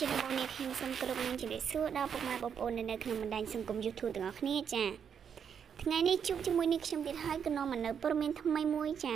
ជាដំបូងនេះខ្ញុំសូមគោរពនឹងជម្រាបសួរដល់ពុកម៉ែបងប្អូននៅក្នុងបណ្ដាញសង្គម YouTube ទាំងអស់គ្នាចាថ្ងៃនេះជួបជាមួយនេះខ្ញុំទៀតហើយក៏នាំមកនៅព័ត៌មានថ្មីមួយចា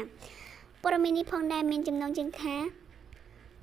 ព័ត៌មាននេះផងដែរមានចំណងជើងថា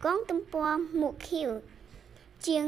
កងទំព័រមុខខៀវជាង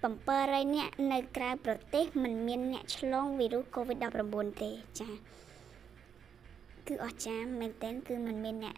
700នាក់នៅក្រៅប្រទេសមិនមានអ្នកឆ្លងវីរុស COVID-19 ទេចាគឺអស្ចារ្យមែនទែនគឺមិនមានអ្នក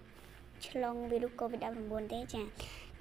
ឆ្លងវីរុស COVID-19 ទេចា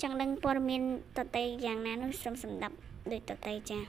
ចង់ដឹងព័ត៌មានតន្ត្រីយ៉ាងណានោះសូមសម្ដាប់ដូចតន្ត្រីចា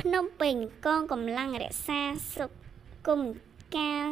ភ្នំពេញកងកម្លាំងរក្សាសុគមការ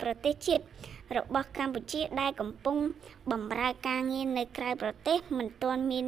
ប្រទេសជាតិរបស់កម្ពុជាដែលកំពុងបម្រើការងារនៅក្រៅប្រទេសមិនទាន់មាន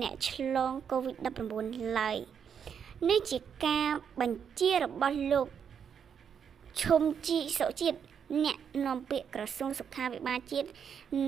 អ្នកឆ្លង COVID-19 ឡើយនេះជាការបញ្ជារបស់លោកឈុំជីសុជាតិ អ្នកនាំពាក្យក្រសួងសុខាភិបាលជាតិ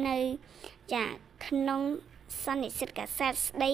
នៅចាក្នុងសន្និសីទកាសែតស្ដី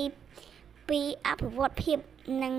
ពីអភិវឌ្ឍភាពនិង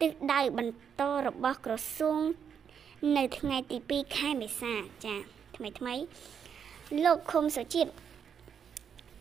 ទិសដៅបន្តរបស់ក្រសួង នៅថ្ងៃទី2ខែមេសាចាថ្មីថ្មី លោកឃុំសុជាតិ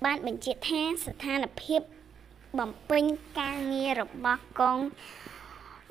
បានបញ្ជាក់ថាស្ថានភាពបំពេញការងាររបស់កង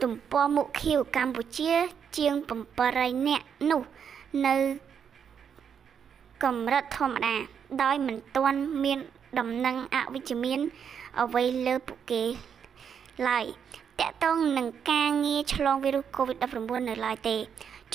ទំព័រមុខខៀវកម្ពុជា ជាង700នាក់នោះ នៅកម្រិតធម្មតា ដោយមិនទាន់មានដំណឹងអវិជ្ជមានអ្វីលើពួកគេឡើយតកតងនឹងការងារឆ្លងវីរុស COVID-19 នៅឡើយទេ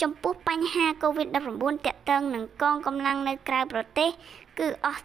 ចំពោះបញ្ហា COVID-19 តកតងនឹងកងកម្លាំងនៅក្រៅប្រទេស គឺអស់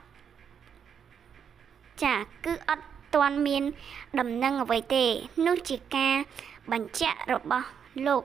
ចាគឺអត់ទាន់មាន ដំណឹងអ្វីទេ នោះជាការបញ្ជាក់របស់លោក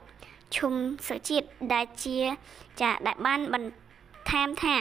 ឈុំសុជាតិដែលជាចាដែលបានបន្ថែមថា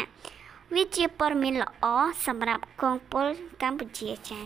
វាជាព័ត៌មានល្អសម្រាប់កងពលកម្ពុជាចា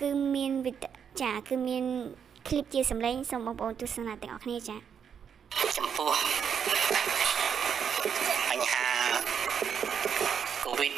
គឺមានវិទ្យាចាគឺមានคลิปជាសម្លេងសូមបងប្អូនទស្សនាទាំងអស់គ្នាចាចំពោះបញ្ហាកូវីដ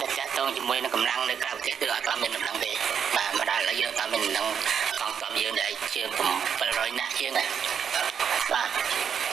ដែលចាក់តងជាមួយនឹងកម្លាំងនៅក្រៅប្រទេសគឺអត់ទាន់មានដំណឹងទេបាទមកដល់ឥឡូវយើងអត់មានដំណឹងកងទ័ពយើងដែលជា700នាក់ជាង បាទ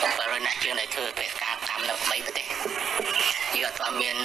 700នាក់ជាងដែលធ្វើបេសកកម្មនៅ3ប្រទេសយើងអត់ទាន់មាន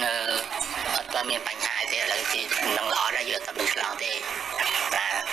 អត់ទាន់មានបញ្ហាទេឥឡូវទីនឹងល្អដែរយើងអត់ទាន់មានឆ្លងទេបាទ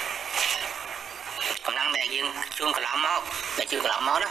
កម្លាំងដែលយើងជួនកន្លងមកដែលជួនកន្លងមកណា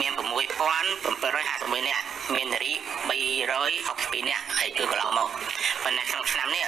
មាន6751នាក់មាននារី362នាក់ហើយជួយកន្លងមកប៉ុន្តែក្នុងឆ្នាំនេះ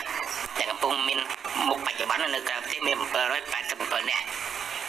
ដែលកំពុងមានមុខបច្ចុប្បន្ននៅក្រៅប្រទេសមាន787នាក់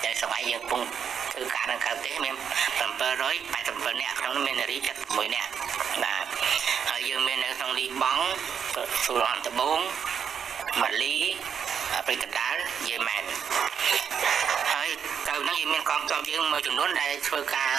ដែលសម័យយើងកំពុងធ្វើការនៅក្រៅប្រទេសមាន787នាក់ក្នុងនោះមាននារី71នាក់បាទហើយយើងមាននៅក្នុងលីបង់សុរអន្តបងម៉ាលីអាហ្វ្រិកកណ្ដាលយេម៉ែនហើយទៅហ្នឹងយើងមានកងទ័ពយើងមួយចំនួនដែលធ្វើការ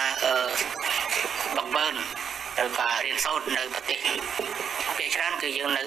បង្កើនទៅការរៀនសូត្រនៅប្រទេសពេលច្រើនគឺយើងនៅ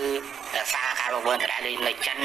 សារការបង្កើនដដែលនៅចិន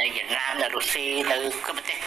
នៅវៀតណាមនៅរុស្ស៊ីនៅគ្រប់ប្រទេស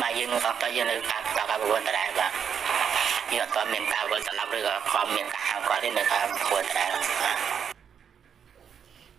បាទយើងអត់ទៅយើងនៅការការបង្កើនដដែលបាទយើងអត់មានការវិលត្រឡប់ឬក៏ខំមានការហៅគាត់ទេនៅការបង្កើនដដែលបាទ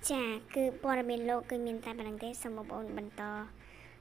ចាគឺព័ត៌មានលោកគឺមានតែប៉ុណ្្នឹងទេសូមបងប្អូនបន្ត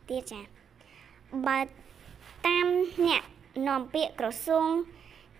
ទៀតចាបើតាមអ្នកនាំពាក្យក្រសួង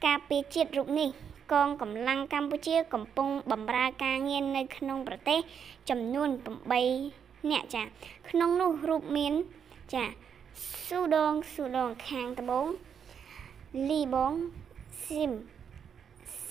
ការពារជាតិរូបនេះកងកម្លាំងកម្ពុជាកំពុងបម្រើការងារនៅក្នុងប្រទេសចំនួន8អ្នកចាក្នុងនោះរូបមានចា ស៊ូដងស៊ូដងខាងត្បូងលីបងស៊ីម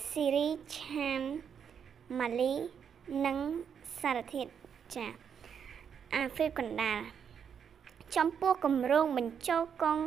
ស៊ីរីឆានម៉ាលីនិងសារធាតុចាអាហ្វ្រិកកណ្ដាលចំពោះគម្រោងបញ្ចូលកង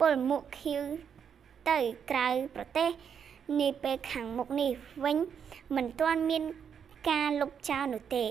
ពលមុខខៀវទៅក្រៅប្រទេសនាពេលខាងមុខនេះវិញមិនទាន់មានការលុបចោលនោះទេ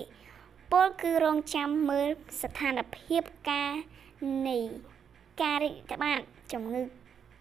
ពលគឺរងចាំមើលស្ថានភាពការនៃ ការរីករាលជំងឺ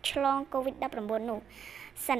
ឆ្លង COVID-19 នោះសិន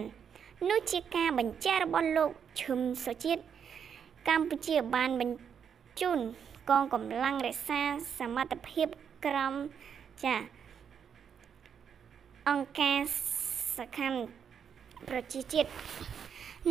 នោះជាការបញ្ជាក់របស់លោកឈឹមសុជាតិកម្ពុជាបានបញ្ជូនកងកម្លាំងរក្សាសមត្ថភាពក្រមចាអង្គការសកម្មប្រជាជាតិ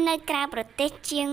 នៅក្រៅប្រទេសជាង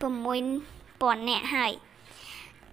6000នាក់ហើយ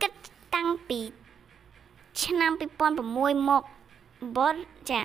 គិតតាំងពីឆ្នាំ2006មក បតចា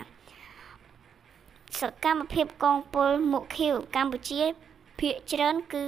សកម្មភាពកងពលមុខខៀវកម្ពុជាភាគច្រើនគឺ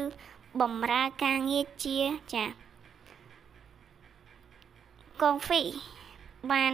បំរើការងារជាចាកងហ្វីបាន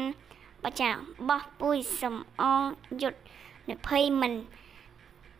បច្ចាបោះពុយសំអងយុទ្ធនិភ័យមិន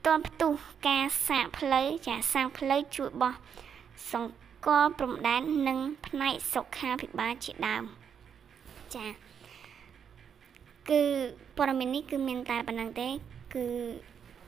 តនផ្ទុះការសាកផ្លូវចាសាងផ្លូវជួយបោះសង្គមព្រំដែននិងផ្នែកសុខាភិបាលជាដើមចា គឺព័ត៌មាននេះគឺមានតែប៉ុណ្្នឹងទេ គឺ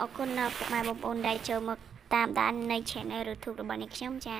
អរគុណដល់ពុកម៉ែបងប្អូនដែលចូលមកតាមដាននៅ Channel YouTube របស់នេះខ្ញុំចា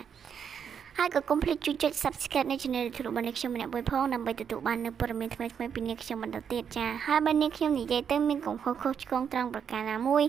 ហើយក៏កុំភ្លេចជួយចុច Subscribe នៅ Channel YouTube របស់នេះខ្ញុំម្នាក់មួយផងដើម្បីទទួលបាននូវព័ត៌មានថ្មីៗពីនេះខ្ញុំបន្តទៀតចាហើយបើនេះខ្ញុំនិយាយទៅមានកំហុសខុសឆ្គងត្រង់ប្រការណាមួយ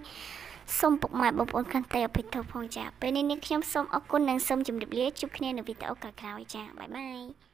សូមពុកម៉ែបងប្អូនកាន់តែអភ័យទោសផងចាពេលនេះនេះខ្ញុំសូមអរគុណនិងសូមជម្រាបលាជួបគ្នានៅវីដេអូក្រោយៗចាបាយបាយ